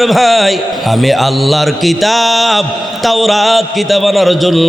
আমার ভাই, আমি আল্লাহর কিতাব, তাওরাত কিতাব আনার জন্য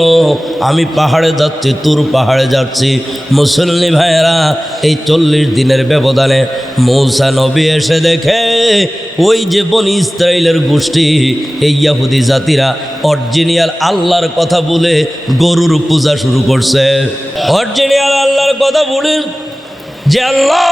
আমি পাহাড়ে যাচ্ছি, তুর পাহাড়ে যাচ্ছি। মুসল্লি ভাইয়েরা, এই চল্লিশ দিনের ব্যবধানে মৌসা নবী এসে দেখে, ওই যে বনি ইসরায়েলের গোষ্ঠী, এই ইয়াহুদি জাতিরা অরিজিনিয়াল আল্লাহর কথা বলে গরুর পূজা শুরু করছে। অরিজিনিয়াল আল্লাহর কথা বলে যে আল্লাহ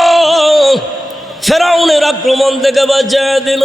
ফেরাউনের আক্রমণ থেকে বাঁচিয়ে দিল।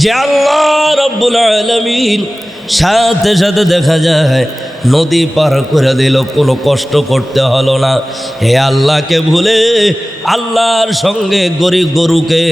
যে আল্লাহ রব্বুল আলমিন সাথে সাথে দেখা যায়, নদী পার করে দিল, কোনো কষ্ট করতে হলো না। হে আল্লাহকে ভুলে আল্লাহর সঙ্গে গরিব গরুকে,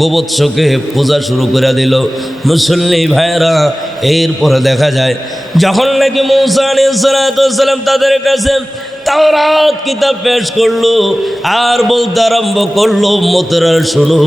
গোবৎসকে পূজা শুরু করে দিল। মুসল্লি ভাইয়েরা, এরপরে দেখা যায়, যখন নাকি মৌসা আলাইসালাম তাদের কাছে তাওরাত কিতাব পেশ করল, আর বলতে আরম্ভ করল মতেরা শোনো,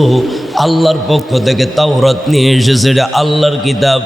আল্লাহর পক্ষ থেকে তাওরাত নিয়ে এসেছে, এটা আল্লাহর কিতাব।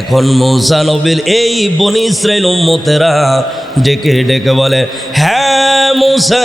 এখন মৌসা নবীর এই বনি ইসরায়েল উম্মতেরা ডেকে ডেকে বলে হ্যাঁ মৌসা,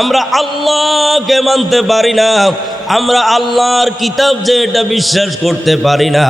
আমরা আল্লাহকে মানতে পারি না, আমরা আল্লাহর কিতাব যে এটা বিশ্বাস করতে পারি না,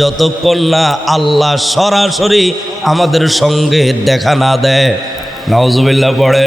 যতক্ষণ না আল্লাহ সরাসরি আমাদের সঙ্গে দেখা না দেয়। নওজুবিল্লাহ পড়ে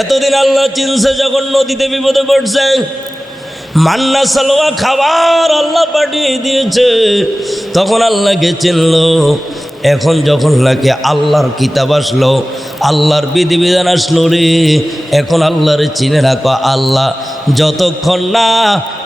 এতদিন আল্লাহ চিনছে যখন নদীতে বিপদে পড়ছে। মান্না সালোয়া খাবার আল্লাহ পাঠিয়ে দিয়েছে। তখন আল্লাহকে চিনল। এখন যখন লাগে আল্লাহর কিতাব আসলো, আল্লাহর বিধিবিধান আসলো রে, এখন আল্লাহরে চিনে রাখো আল্লাহ। যতক্ষণ না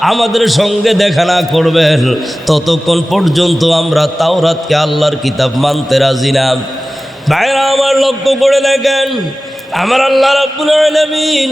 আমাদের সঙ্গে দেখা না করবেন, ততক্ষণ পর্যন্ত আমরা তাওরাতকে আল্লাহর কিতাব মানতে রাজি না। ভাইরা, আমার লক্ষ্য করে দেখেন, আমার আল্লাহ রাব্বুল আলামিন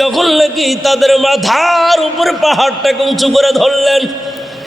যখন নাকি তাদের মাথার উপরে পাহাড়টাকে উঁচু করে ধরলেন,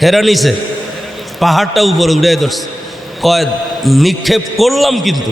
হেরা নিছে পাহাড়টা উপরে উড়ে ধরছে। কয়, নিক্ষেপ করলাম কিন্তু,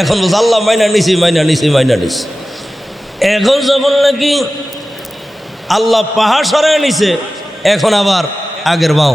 এখন আল্লাহ, মাইনা নিছি মাইনা নিছি মাইনা নিছি। এখন যখন নাকি আল্লাহ পাহাড় সরাই নিছে, এখন আবার আগের বাও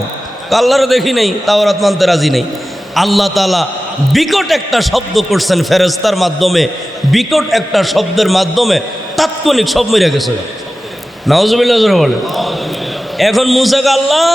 আল্লাহরও দেখি নেই, তাওরাত মানতে রাজি নেই। আল্লাহ তালা বিকট একটা শব্দ করছেন ফেরেস্তার মাধ্যমে, বিকট একটা শব্দের মাধ্যমে তাৎক্ষণিক সব মরে গেছে। নওয়াজবিল্লাহ বলে এখন মুসাকে আল্লাহ,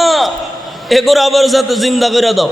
এ করে আবার যাতে জিন্দা করে দাও।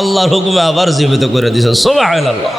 আল্লাহর হুকুমে আবার জীবিত করে দিছে। সোমা আল্লাহ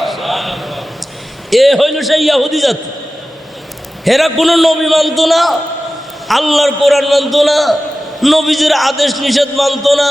এ হইল সেই ইয়াহুদি জাতি। এরা কোনো নবী মানত না, আল্লাহর কোরআন মানত না, নবীজির আদেশ নিষেধ মানত না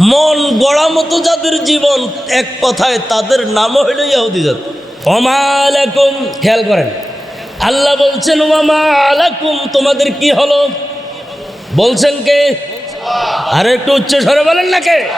মন গড়া মতো যাদের জীবন, এক কথায় তাদের নাম হইল ইয়াহুদি জাতি। ওমালাকুম খেয়াল করেন। আল্লাহ বলছেন ওমালাকুম তোমাদের কি হলো? বলছেন কে? আর একটু উচ্চ স্বরে বলেন না কে?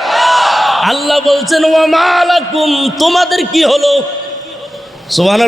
আল্লাহ বলছেন ওমালাকুম তোমাদের কি হলো? সোহান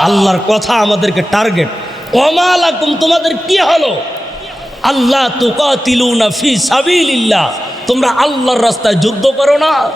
আল্লাহর কথা আমাদেরকে টার্গেট। ওমালাকুম তোমাদের কি হলো? আল্লাহ তুকাতিলুনা ফি সাবিলিল্লাহ। তোমরা আল্লাহর রাস্তায় যুদ্ধ করো না।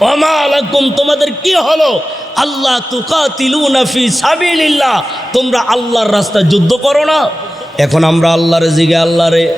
ওমালাকুম তোমাদের কি হলো? আল্লাহ তুকাতিলুনা ফি সাবিলিল্লাহ। তোমরা আল্লাহর রাস্তায় যুদ্ধ করো না। এখন আমরা আল্লাহরে জিগে আল্লাহরে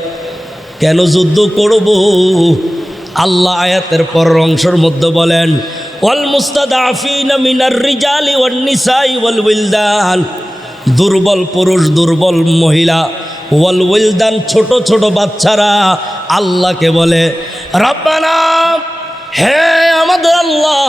কেন যুদ্ধ করব? আল্লাহ আয়াতের পর অংশের মধ্যে বলেন, ওয়াল মুস্তাদাফিনা মিনার রিজালি ওয়ান নিসাই ওয়াল উইলদান। দুর্বল পুরুষ, দুর্বল মহিলা ওয়াল উইলদান ছোট ছোট বাচ্চারা আল্লাহকে বলে, রব্বানা, হে আমাদের আল্লাহ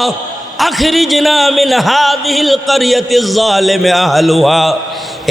আখিরি জিনা মিন হাদিহিল কারিয়াতি জালেমে আহলুহা,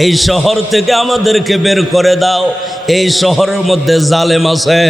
এই শহর থেকে আমাদেরকে বের করে দাও। এই শহরের মধ্যে জালেম আছে,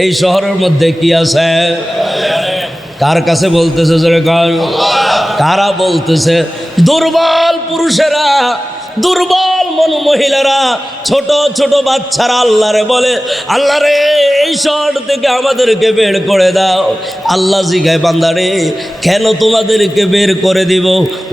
এই শহরের মধ্যে কি আছে? কার কাছে বলতেছে কারা বলতেছে? দুর্বল পুরুষেরা, দুর্বল মন মহিলারা, ছোট ছোট বাচ্চারা আল্লাহরে বলে আল্লাহ রে এই শহর থেকে আমাদেরকে বের করে দাও। আল্লাহ জিগায়, বান্দারে, কেন তোমাদেরকে বের করে দিব?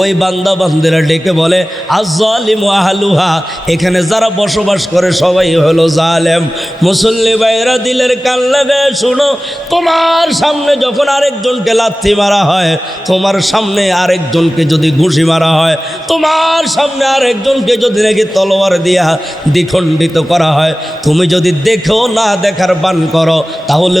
ওই বান্দা বান্দেরা ডেকে বলে আজালিম আহালুহা। এখানে যারা বসবাস করে সবাই হলো জালেম। মুসল্লি ভাইরা দিলের কান লাগায়, শুনো, তোমার সামনে যখন আরেকজনকে লাথি মারা হয়, তোমার সামনে আরেকজনকে যদি ঘুষি মারা হয়, তোমার সামনে আরেকজনকে যদি নাকি তলোয়ার দিয়া দ্বিখণ্ডিত করা হয়, তুমি যদি দেখো না দেখার বান করো, তাহলে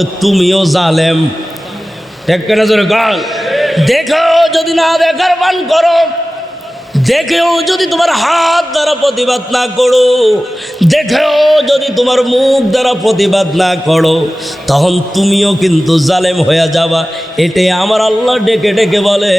তুমিও জালেম। কেনা? দেখো যদি না দেখার বান করো। দেখেও যদি তোমার হাত দ্বারা প্রতিবাদ না করো, দেখেও যদি তোমার মুখ দ্বারা প্রতিবাদ না করো, তখন তুমিও কিন্তু জালেম হয়ে যাবা। এটাই আমার আল্লাহ ডেকে ডেকে বলে,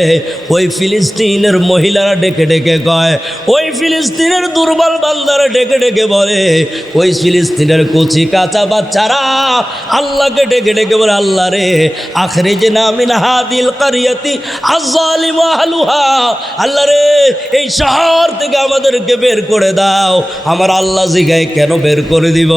ওই ফিলিস্তিনের মহিলারা ডেকে ডেকে কয়, ওই ফিলিস্তিনের দুর্বল বান্দারা ডেকে ডেকে বলে, ওই ফিলিস্তিনের কচি কাঁচা বাচ্চারা আল্লাহকে ডেকে ডেকে বলে, আল্লাহ রে আখরে যে নামিন হাদিল কারিয়াতি আজালিম আল্লাহ রে এই শহর থেকে আমাদেরকে বের করে দাও। আমার আল্লাহ জিগায় কেন বের করে দিব?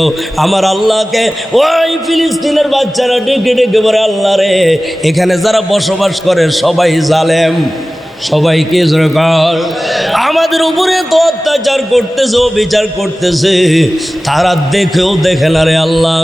আমার আল্লাহকে ওই ফিলিস্তিনের বাচ্চারা ডেকে ডেকে বলে, আল্লাহ রে, এখানে যারা বসবাস করে সবাই জালেম। সবাইকে জোরে আমাদের উপরে তো অত্যাচার করতেছে, বিচার করতেছে। তারা দেখেও দেখে না রে আল্লাহ।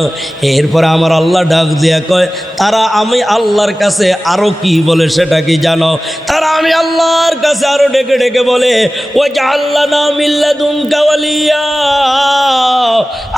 এরপর আমার আল্লাহ ডাক দিয়া কয়, তারা আমি আল্লাহর কাছে আরও কি বলে সেটা কি জানো? তারা আমি আল্লাহর কাছে আরও ডেকে ডেকে বলে ওই যে আল্লাহ না মিল্লা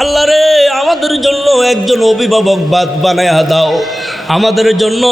আল্লাহ রে আমাদের জন্য একজন অভিভাবক বাদ বানায় দাও। আমাদের জন্য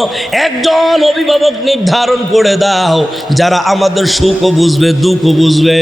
একজন অভিভাবক নির্ধারণ করে দাও, যারা আমাদের সুখও বুঝবে দুঃখও বুঝবে।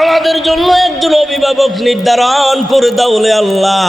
আমাদের জন্য একজন অভিভাবক নির্ধারণ করে দাও বলে আল্লাহ।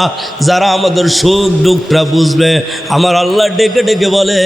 যারা আমাদের সুখ দুঃখটা বুঝবে, আমার আল্লাহ ডেকে ডেকে বলে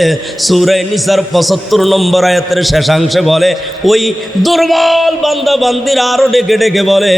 সুরাই নিসার পঁচাত্তর নম্বর আয়াতের শেষাংশে বলে, ওই দুর্বল বান্দা বান্দিরা আরও ডেকে ডেকে বলে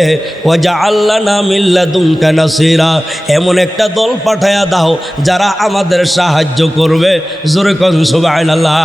ও যা আল্লাহ না মিল্লা দুমকা নাসিরা। এমন একটা দল পাঠায়া দাও, যারা আমাদের সাহায্য করবে। জোরে কন সুবাহ আল্লাহ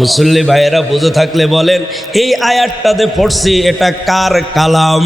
মুসল্লি ভাইয়েরা বুঝে থাকলে বলেন, এই আয়াতটাতে পড়ছি, এটা কার কালাম?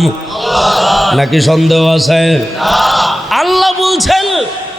নাকি সন্দেহ আছে? আল্লাহ বলছেন,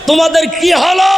তোমাদের কি হলো?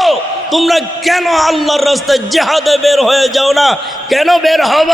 তোমরা কেন আল্লাহর রাস্তায় জেহাদে বের হয়ে যাও না? কেন বের হব?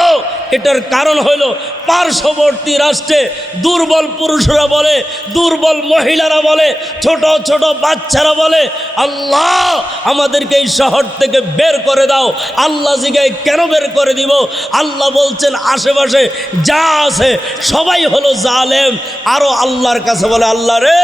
এটার কারণ হলো পার্শ্ববর্তী রাষ্ট্রে দুর্বল পুরুষরা বলে, দুর্বল মহিলারা বলে, ছোট ছোট বাচ্চারা বলে, আল্লাহ, আমাদেরকে এই শহর থেকে বের করে দাও। আল্লাহ জিগায় কেন বের করে দিব? আল্লাহ বলছেন, আশেপাশে যা আছে সবাই হলো জালেম। আরও আল্লাহর কাছে বলে, আল্লাহ রে,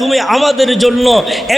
তুমি আমাদের জন্য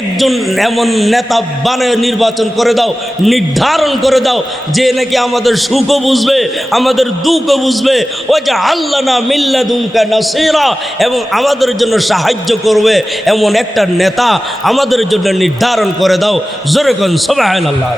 একজন এমন নেতা বানায় নির্বাচন করে দাও। নির্ধারণ করে দাও যে নাকি আমাদের সুখও বুঝবে, আমাদের দুঃখও বুঝবে। ও যে আল্লাহ না মিল্লা দুমকা না সেরা এবং আমাদের জন্য সাহায্য করবে এমন একটা নেতা আমাদের জন্য নির্ধারণ করে দাও। জোরে কোন সবাই আল্লাহ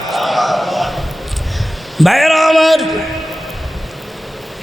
ভাইয়েরা আমার,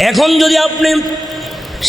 এখন যদি আপনি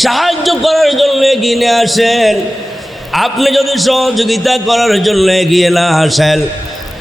সাহায্য করার জন্য এগিয়ে আসেন, আপনি যদি সহযোগিতা করার জন্য এগিয়ে না আসেন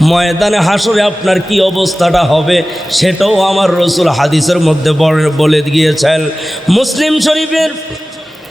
ময়দানে হাসরে আপনার কি অবস্থাটা হবে সেটাও আমার রসুল হাদিসের মধ্যে বলে- গিয়েছেন মুসলিম শরীফের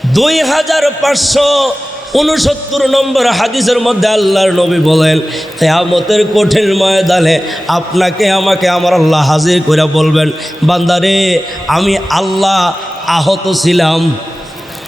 দুই হাজার পাঁচশো উনসত্তর নম্বর হাদিসের মধ্যে আল্লাহর নবী বলেন, কেয়ামতের কঠিন ময়দানে আপনাকে আমাকে আমার আল্লাহ হাজির করে বলবেন, বান্দারে, আমি আল্লাহ আহত ছিলাম।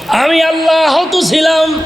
আমি আল্লাহ আহত ছিলাম।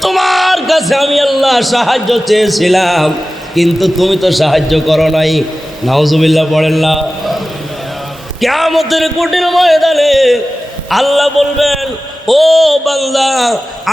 তোমার কাছে আমি আল্লাহ সাহায্য চেয়েছিলাম। কিন্তু তুমি তো সাহায্য করো নাই। নাউজুবিল্লাহ পড়েন না। কেমতের কঠিন ময়দানে আল্লাহ বলবেন, ও বাংলা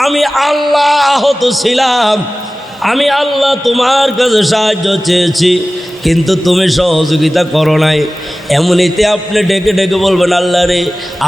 আমি আল্লাহ আহত ছিলাম। আমি আল্লাহ তোমার কাছে সাহায্য চেয়েছি। কিন্তু তুমি সহযোগিতা করো নাই। এমনিতে আপনি ডেকে ডেকে বলবেন, আল্লাহ রে,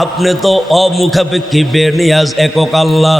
আপনি তো অমুখাপেক্ষী বেনিয়াজ একক আল্লাহ।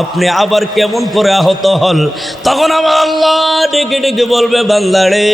আপনি আবার কেমন করে আহত হল তখন আমার আল্লাহ ডেকে ডেকে বলবে, বান্দা রে,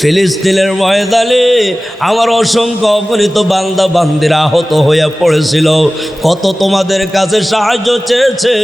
ফিলিস্তিনের ময়দানে আমার অসংখ্য অগণিত বান্দা বান্দিরা আহত হইয়া পড়েছিল। কত তোমাদের কাছে সাহায্য চেয়েছে,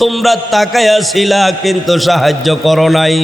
তোমরা তাকাইয়া ছিলা কিন্তু সাহায্য করো নাই।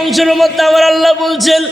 অংশের মধ্যে আমার আল্লাহ বলছেন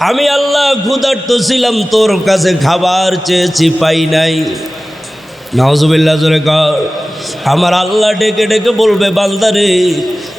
আমি আল্লাহ ক্ষুধার্ত ছিলাম, তোর কাছে খাবার চেয়েছি, পাই নাই। আমার আল্লাহ ডেকে ডেকে বলবে, বান্দারে,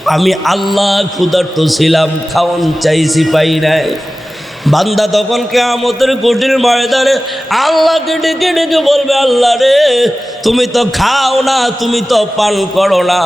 আমি আল্লাহ ক্ষুধার্ত ছিলাম, খাওন চাইছি, পাই নাই। বান্দা তখন কেয়ামতের কঠিন ময়দানে আল্লাহকে ডেকে ডেকে বলবে, আল্লাহ রে, তুমি তো খাও না, তুমি তো পান করো না।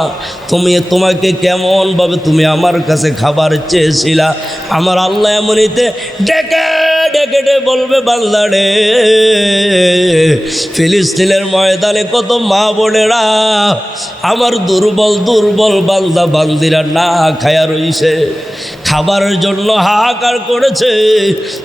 তুমি তোমাকে কেমনভাবে তুমি আমার কাছে খাবার চেয়েছিলা? আমার আল্লাহ এমনিতে ডেকে কেটে বলবে বাংলারে ফিলিস্তিনের ময়দানে কত মা বোনেরা, আমার দুর্বল দুর্বল বান্দা বান্দিরা না খায়া রইছে। খাবারের জন্য হাহাকার করেছে।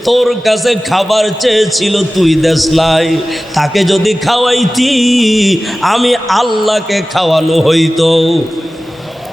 তোর কাছে খাবার চেয়েছিল, তুই দেশ নাই। তাকে যদি খাওয়াইতি, আমি আল্লাহকে খাওয়ানো হইতো।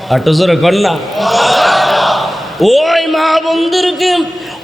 আটো জোরে না। ওই মা বন্ধুরকে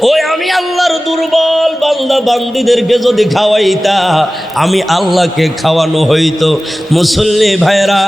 ওই আমি আল্লাহর দুর্বল বান্দা, বান্দিদেরকে যদি খাওয়াইতা, আমি আল্লাহকে খাওয়ানো হইতো। মুসল্লি ভাইরা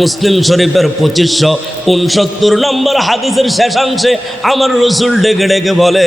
মুসলিম শরীফের পঁচিশশো উনসত্তর নম্বর হাদিসের শেষাংশে আমার রসুল ডেকে ডেকে বলে,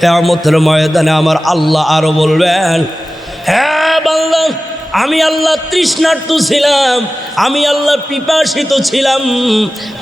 কেয়ামতের ময়দানে আমার আল্লাহ আরও বলবেন হ্যাঁ বাংলা আমি আল্লাহ তৃষ্ণার্ত ছিলাম আমি আল্লাহ পিপাসিত ছিলাম।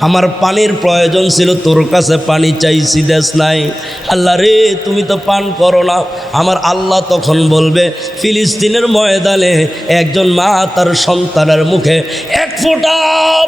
আমার পানির প্রয়োজন ছিল, তোর কাছে পানি চাইছি, দেশ নাই। আল্লাহ রে, তুমি তো পান করো না। আমার আল্লাহ তখন বলবে, ফিলিস্তিনের ময়দানে একজন মা তার সন্তানের মুখে এক ফোঁটা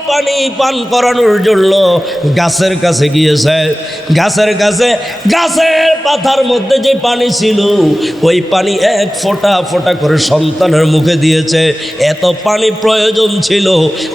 পানি পান করানোর জন্য গাছের কাছে গিয়েছে। গাছের কাছে, গাছের পাথার মধ্যে যে পানি ছিল, ওই পানি এক ফোঁটা ফোঁটা করে সন্তানের মুখে দিয়েছে। এত পানি প্রয়োজন ছিল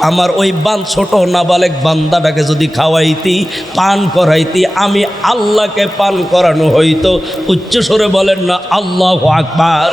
আমার ওই বান, ছোট নাবালেক বান্দাটাকে যদি খাওয়াইতি, পান করাইতি, আমি আল্লাহকে পান করানো হইতো। উচ্চস্বরে বলেন না, আল্লাহ আকবার।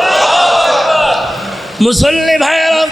মুসল্লি ভাইয়েরা,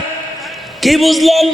কি বুঝলেন?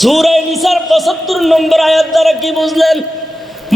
সুরাই নিসার পঁচাত্তর নম্বর আয়াত দ্বারা কি বুঝলেন?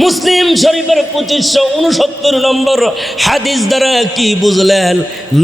মুসলিম শরীফের পঁচিশশো উনসত্তর নম্বর হাদিস দ্বারা কি বুঝলেন?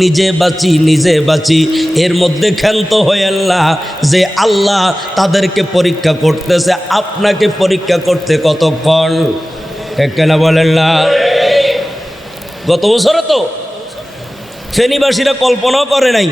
নিজে বাঁচি নিজে বাঁচি। এর মধ্যে ক্ষান্ত হয়েন না যে আল্লাহ তাদেরকে পরীক্ষা করতেছে, আপনাকে পরীক্ষা করতে কতক্ষণ? কেন বলেন না? গত বছরে তো ফেনীবাসীরা কল্পনাও করে নাই,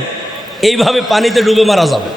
এইভাবে পানিতে ডুবে মারা যাবে।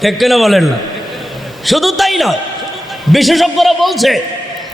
ঠিক কিনা বলেন না? শুধু তাই নয়, বিশেষজ্ঞরা বলছে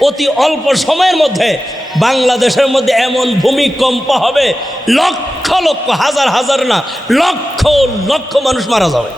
অতি অল্প সময়ের মধ্যে বাংলাদেশের মধ্যে এমন ভূমিকম্প হবে, লক্ষ লক্ষ, হাজার হাজার না, লক্ষ লক্ষ মানুষ মারা যাবে।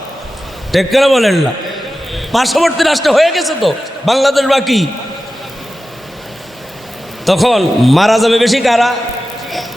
ঠিক কিনা বলেন না? পার্শ্ববর্তী রাষ্ট্র হয়ে গেছে তো, বাংলাদেশ বাকি তখন মারা যাবে বেশি কারা?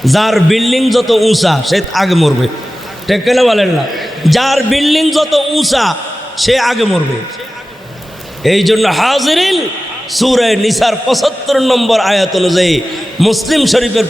যার বিল্ডিং যত উঁচা, সে আগে মরবে। ঠিক কেন বলেন না? যার বিল্ডিং যত উঁচা, সে আগে মরবে। এই জন্য হাজরিন সুরে নিসার পঁচাত্তর নম্বর আয়াত অনুযায়ী, মুসলিম শরীফের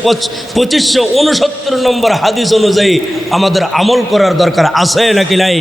পঁচিশশো উনসত্তর নম্বর হাদিস অনুযায়ী আমাদের আমল করার দরকার আছে নাকি নাই?